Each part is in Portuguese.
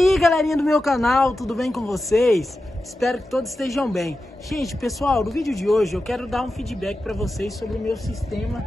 Aí galerinha do meu canal, tudo bem com vocês? Espero que todos estejam bem. Gente, pessoal, no vídeo de hoje eu quero dar um feedback para vocês sobre o meu sistema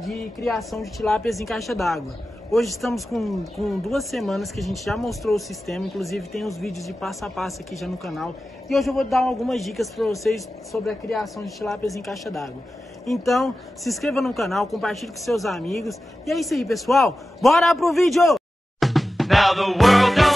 de criação de tilápias em caixa d'água. Hoje estamos com, com duas semanas que a gente já mostrou o sistema, inclusive tem os vídeos de passo a passo aqui já no canal. E hoje eu vou dar algumas dicas para vocês sobre a criação de tilápias em caixa d'água. Então, se inscreva no canal, compartilhe com seus amigos. E é isso aí, pessoal. Bora pro vídeo! Now the world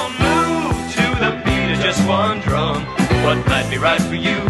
just one drum. What might be right for you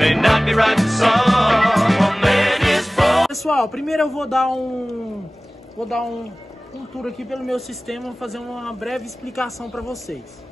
may not be right for some. Man is born. Pessoal, primeiro eu vou dar um vou dar um, um tour aqui pelo meu sistema, fazer uma breve explicação para vocês.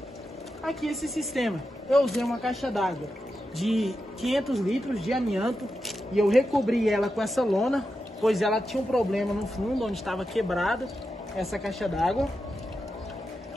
Aqui esse sistema, eu usei uma caixa d'água de 500 litros de amianto e eu recobri ela com essa lona, pois ela tinha um problema no fundo, onde estava quebrada essa caixa d'água.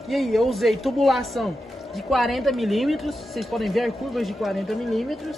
E aí eu usei tubulação de 40 milímetros, vocês podem ver curvas de 40 milímetros.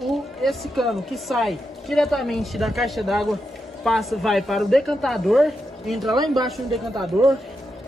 O, esse cano que sai diretamente da caixa d'água passa, vai para o decantador, entra lá embaixo no decantador,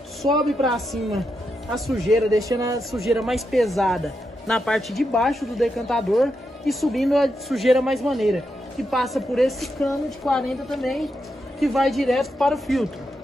sobe para cima a sujeira, deixando a sujeira mais pesada na parte de baixo do decantador e subindo a sujeira mais maneira, que passa por esse cano de 40 também, que vai direto para o filtro.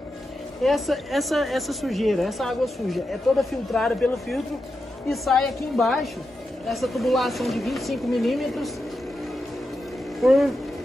Essa, essa, essa sujeira, essa água suja é toda filtrada pelo filtro e sai aqui embaixo, essa tubulação de 25 milímetros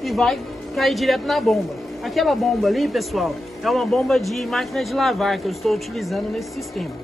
e vai cair direto na bomba. Aquela bomba ali, pessoal, é uma bomba de máquina de lavar que eu estou utilizando nesse sistema.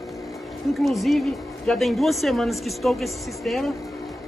Inclusive, já tem duas semanas que estou com esse sistema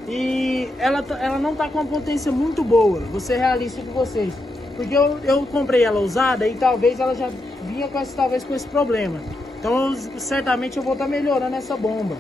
e ela, tá, ela não está com uma potência muito boa, vou ser realista com vocês. Porque eu, eu comprei ela usada e talvez ela já vinha com esse, talvez com esse problema. Então certamente eu vou estar tá melhorando essa bomba.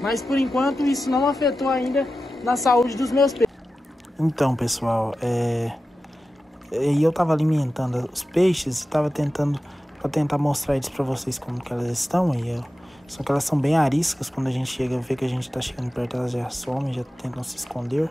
Mas por enquanto isso não afetou ainda na saúde dos meus peixes. Então pessoal, é... E eu estava alimentando os peixes e estava tentando para tentar mostrar eles para vocês como que elas estão e eu só que elas são bem ariscas, quando a gente chega, vê que a gente tá chegando perto, elas já somem, já tentam se esconder.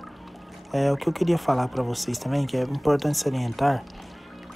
É, o que eu queria falar para vocês também, que é importante salientar,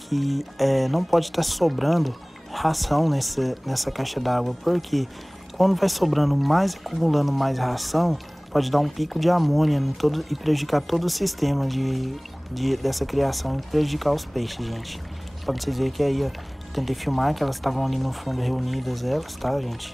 que é, não pode estar sobrando ração nessa, nessa caixa d'água, porque quando vai sobrando mais, acumulando mais ração, pode dar um pico de amônia todo, e prejudicar todo o sistema de, de, dessa criação e prejudicar os peixes, gente. Pode vocês verem que aí, ó, tentei filmar que elas estavam ali no fundo reunidas, elas, tá, gente?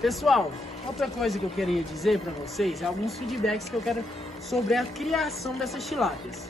Pessoal, outra coisa que eu queria dizer para vocês é alguns feedbacks que eu quero sobre a criação dessas tilápias.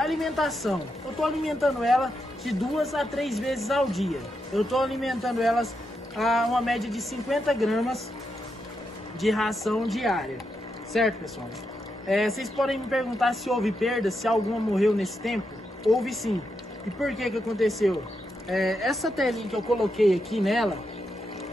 Alimentação. Eu estou alimentando ela de duas a três vezes ao dia. Eu estou alimentando elas a uma média de 50 gramas de ração diária. Certo, pessoal? É, vocês podem me perguntar se houve perda, se alguma morreu nesse tempo. Houve sim. E por que que aconteceu? É, essa telinha que eu coloquei aqui nela,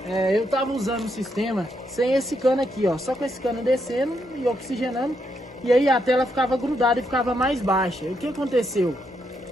é, eu estava usando o sistema sem esse cano aqui, ó, só com esse cano descendo e oxigenando, e aí a tela ficava grudada e ficava mais baixa. E o que aconteceu?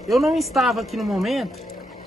Eu não estava aqui no momento,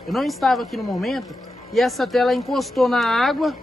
eu não estava aqui no momento, e essa tela encostou na água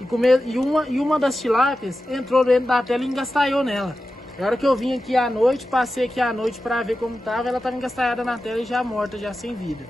e, come, e, uma, e uma das tilápias entrou dentro da tela e engastalhou nela. Na hora que eu vim aqui à noite, passei aqui à noite para ver como tava, ela estava engastalhada na tela e já morta, já sem vida.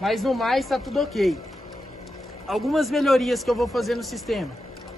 Mas no mais está tudo ok algumas melhorias que eu vou fazer no sistema.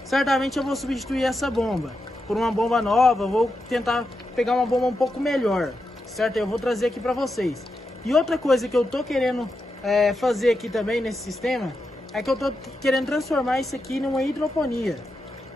Certamente eu vou substituir essa bomba por uma bomba nova, vou tentar pegar uma bomba um pouco melhor, certo? Eu vou trazer aqui para vocês. E outra coisa que eu tô querendo é, fazer aqui também nesse sistema é que eu tô querendo transformar isso aqui numa hidroponia,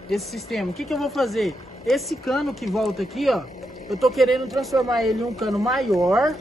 esse sistema. O que que eu vou fazer? Esse cano que volta aqui, ó, eu tô querendo transformar ele em um cano maior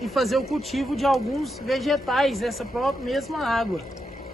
e fazer o cultivo de alguns vegetais nessa própria mesma água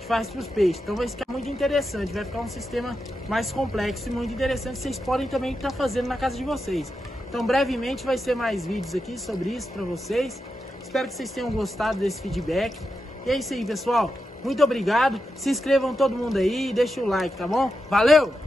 faz para os peixes. Então vai ficar muito interessante, vai ficar um sistema mais complexo e muito interessante. Vocês podem também estar fazendo na casa de vocês. Então brevemente vai ser mais vídeos aqui sobre isso para vocês. Espero que vocês tenham gostado desse feedback. E é isso aí, pessoal. Muito obrigado. Se inscrevam todo mundo aí, deixa o like, tá bom? Valeu!